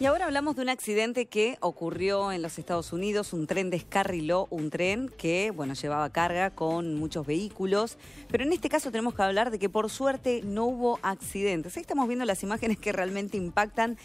Y ahora hablamos de un accidente que ocurrió en los Estados Unidos. Un tren descarriló un tren que, bueno, llevaba carga con muchos vehículos. Pero en este caso tenemos que hablar de que por suerte no hubo accidentes. Ahí estamos viendo las imágenes que realmente impactan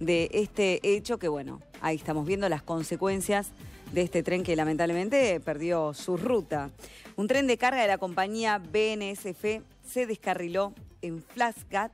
de este hecho que, bueno, ahí estamos viendo las consecuencias de este tren que lamentablemente perdió su ruta. Un tren de carga de la compañía BNSF se descarriló en Flashgat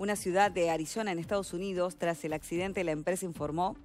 una ciudad de Arizona en Estados Unidos. Tras el accidente, la empresa informó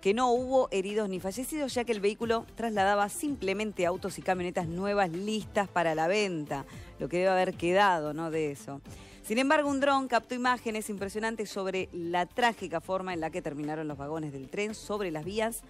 que no hubo heridos ni fallecidos, ya que el vehículo trasladaba simplemente autos y camionetas nuevas listas para la venta, lo que debe haber quedado ¿no? de eso. Sin embargo, un dron captó imágenes impresionantes sobre la trágica forma en la que terminaron los vagones del tren sobre las vías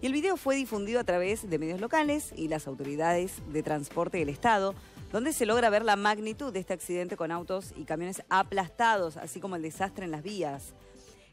y el video fue difundido a través de medios locales y las autoridades de transporte del Estado, donde se logra ver la magnitud de este accidente con autos y camiones aplastados, así como el desastre en las vías.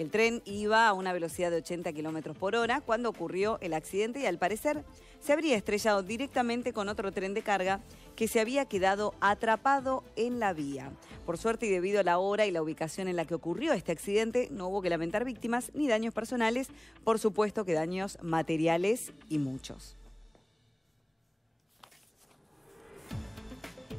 El tren iba a una velocidad de 80 kilómetros por hora cuando ocurrió el accidente y al parecer se habría estrellado directamente con otro tren de carga que se había quedado atrapado en la vía. Por suerte y debido a la hora y la ubicación en la que ocurrió este accidente, no hubo que lamentar víctimas ni daños personales, por supuesto que daños materiales y muchos.